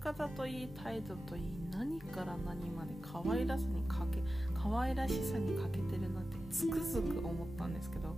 方といい態度といい何から何まで可愛らしさにかけ可愛らしさに欠けてるなってつくづく思ったんですけど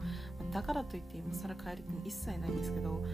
だからといって今更帰る気一切ないんですけど、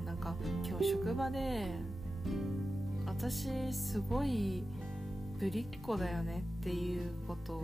うん、なんか今日職場で私すごいぶりっ子だよねっていうことを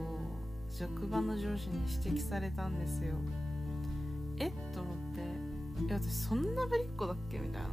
職場の上司に指摘されたんですよ。え？っと思って「え私そんなぶりっ子だっけ?」みたいな。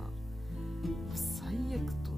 最悪と。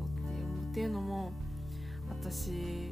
っていうのも私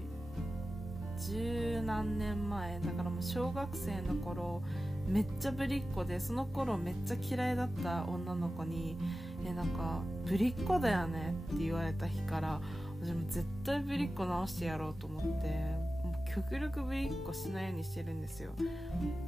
十何年前だからもう小学生の頃めっちゃぶりっ子でその頃めっちゃ嫌いだった女の子に「えなんかぶりっ子だよね」って言われた日から私も絶対ぶりっ子直してやろうと思って。極力ぶりっ子しないようにしてるんですよ。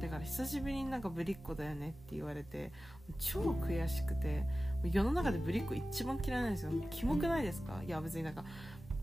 だから久しぶりになんかぶりっ子だよねって言われて超悔しくて世の中でぶりっ子一番嫌いなんですよ。キモくないですか？いや別になんか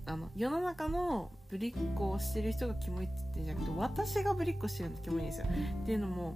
あの世の中のぶりっ子をしてる人がキモいって言ってるんじゃなくて私がぶりっ子してるのキモいんですよ。っていうのも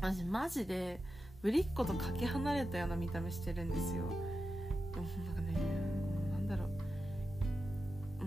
私マジでぶりっ子とかけ離れたような見た目してるんですよ。でもなんかね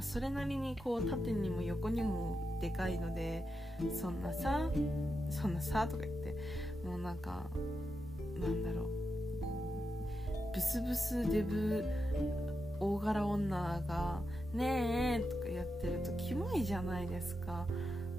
それなりにこう縦にも横にもでかいのでそんなさそんなさとか言ってもうなんかなんだろう。ブスブスデブ大柄女が「ねえ」とかやってるとキモいじゃないですか。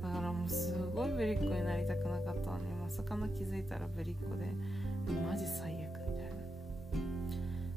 だからもうすごいぶりっ子になりたくなかったのにまさかの気づいたらぶりっ子でマジ最悪みたい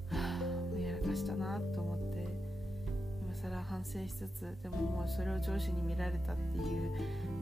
な。はあやらかしたなと思って。それは反省しつつでももうそれを上司に見られたっていう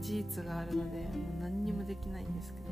事実があるのでもう何にもできないんですけど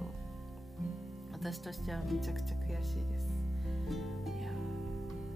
私としてはめちゃくちゃ悔しいです。いや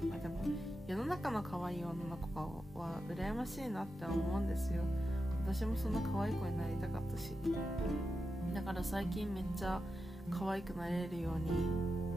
まあでも世の中の可愛い女の子は羨ましいなって思うんですよ。私もそんな可愛い子になりたかったし。だから最近めっちゃ可愛くなれるように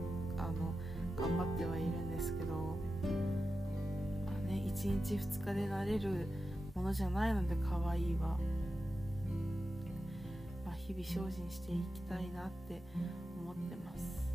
1日2日でなれるものじゃないので可愛いは、まあ、日々精進していきたいなって思ってます。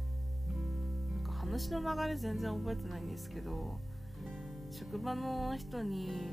なんか話の流れ全然覚えてないんですけど職場の人に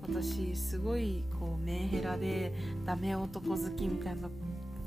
私すごいこうメンヘラでダメ男好きみたいな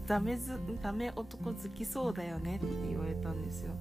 ダメずダメ男好きそうだよねって言われたんですよ。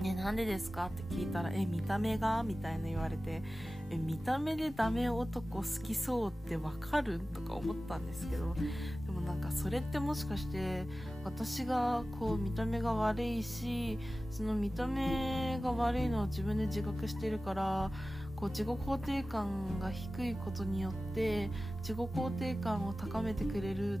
ね、なんでですか？って聞いたら「え見た目が?」みたいな言われて「え見た目でダメ男好きそうってわかる?」とか思ったんですけどでもなんかそれってもしかして私がこう見た目が悪いしその見た目が悪いのを自分で自覚してるからこう自己肯定感が低いことによって自己肯定感を高めてくれる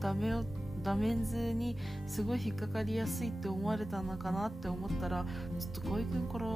ダメ男ダメンズにすごい引っかかりやすいって思われたのかなって思ったらちょっと河合君から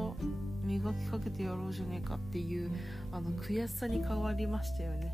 磨きかけてやろうじゃねえかっていうあの悔しさに変わりましたよね。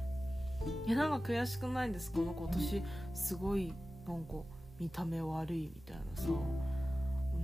いやなんか悔しくないんですか？なんか私すごいなんか見た目悪いみたいなさ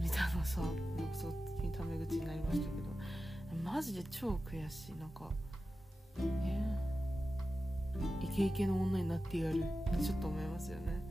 みたいなさなんかそう見た目口になりましたけど。マジで超悔しい。なんかえイケイケの女になってやるってちょっと思いますよね。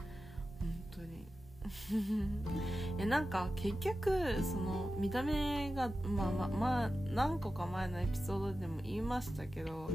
当に。えなんか結局その見た目がまあまあまあ何個か前のエピソードでも言いましたけど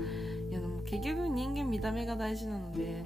いやでも結局人間見た目が大事なので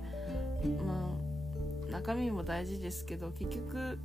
まあ中身も大事ですけど結局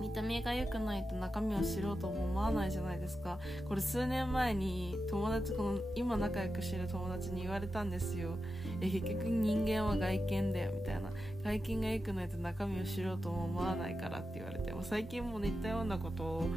見た目が良くないと中身を知ろうとも思わないじゃないですか。これ数年前に友達この今仲良くしてる友達に言われたんですよ。え結局人間は外見だよ。みたいな。外見が良くないと中身を知ろうとも思わないからって言われて。も最近も似たようなことを、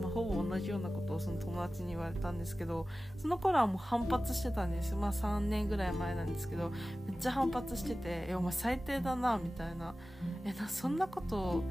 まあ、ほぼ同じようなことをその友達に言われたんですけどその頃はもう反発してたんです。まあ3年ぐらい前なんですけどめっちゃ反発してて「えお前最低だな」みたいな「えなそんなことを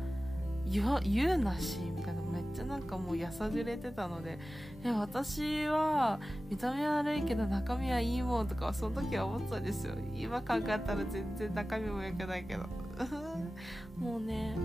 言うなしみたいなめっちゃなんかもうやさぐれてたのでえ私は見た目悪いけど中身はいいもんとかその時は思ってたんですよ。今考えたら全然中身も良くないけど。もうね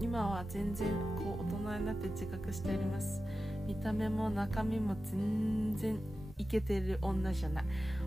今は全然こう大人になって自覚しております。見た目も中身も全然イケてる女じゃない。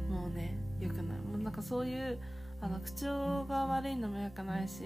もうねよくない。もうなんかそういうあの口調が悪いのもよくないし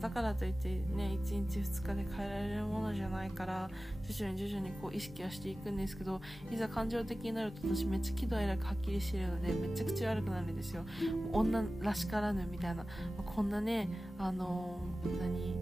だからといってね1日2日で変えられるものじゃないから徐々に徐々にこう意識はしていくんですけどいざ感情的になると私めっちゃ喜怒哀楽はっきりしてるのでめっちゃ口悪くなるんですよ。女らしからぬみたいな。こんなねあの何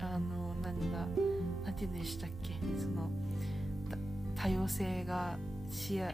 あの何だ何て言うんでしたっけその多様性がしあ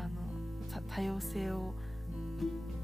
の多様性を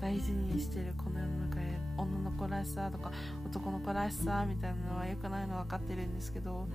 大事にしてるこの世の中で女の子らしさとか男の子らしさみたいなのは良くないの分かってるんですけど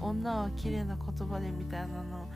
女は綺麗な言葉でみたいなの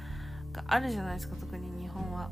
があるじゃないですか特に日本は。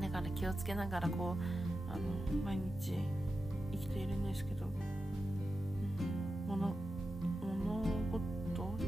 だから気をつけながらこうあの毎日生きているんですけど、うん、物物事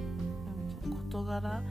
事柄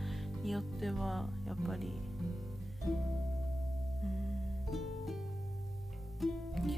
によってはやっぱり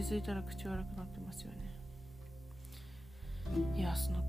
づいたら口悪くなってますよね。いやその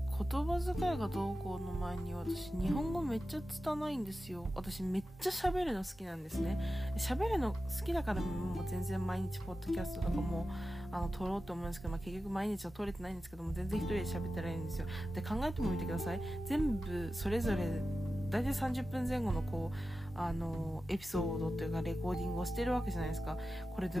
言葉遣いがどうこうの前に私日本語めっちゃ拙いんですよ。私めっちゃ喋るの好きなんですね。喋るの好きだからもう全然毎日ポッドキャストとかもあの撮ろうと思うんですけど、まあ、結局毎日は撮れてないんですけども全然一人で喋ってられるんですよ。で考えてもみてください。全部それぞれ大体30分前後のこうあのエピソードというかレコーディングをしてるわけじゃないですか。これで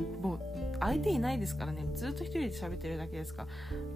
もう相手いないですからね。ずっと一人で喋ってるだけですか。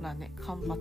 らね間髪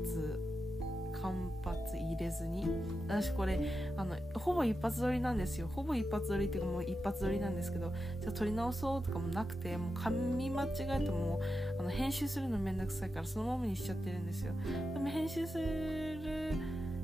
間髪入れずに。私これあのほぼ一発撮りなんですよ。ほぼ一発撮りっていうかもう一発撮りなんですけどじゃあ撮り直そうとかもなくてもう噛み間違えてもあの編集するのめんどくさいからそのままにしちゃってるんですよ。でも編集する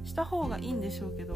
した方がいいんでしょうけど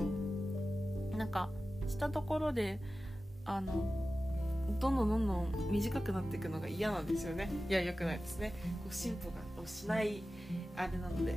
なんかしたところであのどんどんどんどん短くなっていくのが嫌なんですよね。いや良くないですね。こう進歩がしないあれなので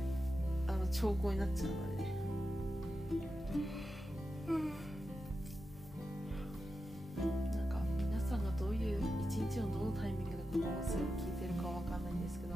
あの兆候になっちゃうのでね。なんか皆さんがどういう一日のどのタイミングでこの音声を聞いてるかわかんないんですけど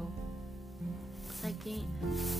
最近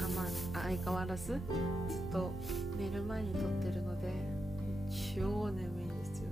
あまあ相変わらずずっと寝る前に撮ってるので超眠いんですよ。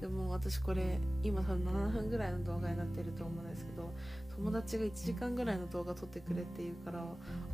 でも私これ今多分7分ぐらいの動画になってると思うんですけど友達が1時間ぐらいの動画撮ってくれって言うから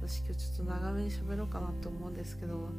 私今日ちょっと長めに喋ろうかなと思うんですけど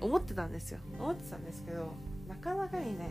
思ってたんですよ。思ってたんですけどなかなかにね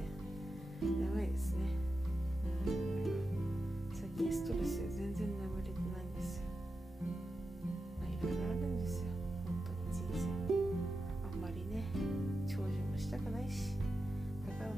眠いですね、最近ストレスで全然眠れて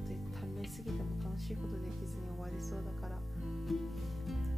といって短命すぎても楽しいことできずに終わりそうだから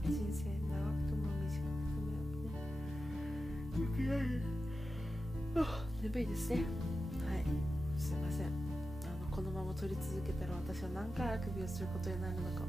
人生長くとも短くともね。眠いですね。はい。すいません。あのこのまま取り続けたら私は何回あくびをすることになるのか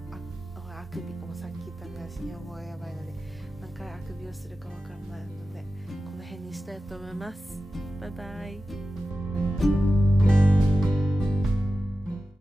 ああくびもさっき言ったから日本語がやばいので何回あくびをするかわからないのでこの辺にしたいと思います。バイバイ